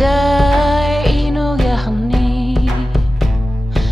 Inu yahni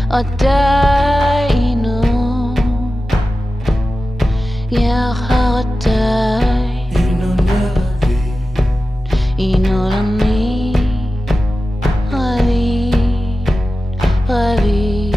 Odai inu Yahatai Inu lami Ravi Ravi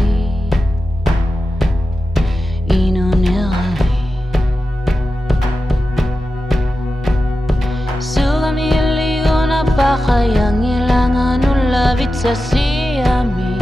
ulawit sa siyami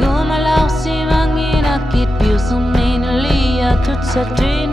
Gumalaw si manginakit piu suminali atut sa trinali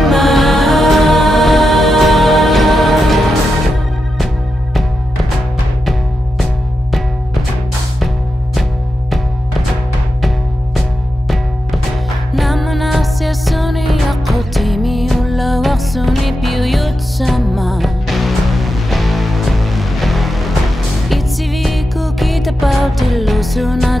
Itsiviku kita pau tilu suna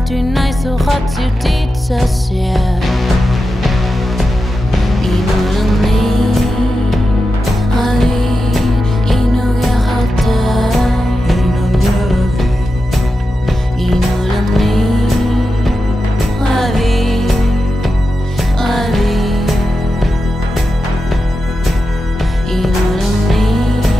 hot su teach us, sia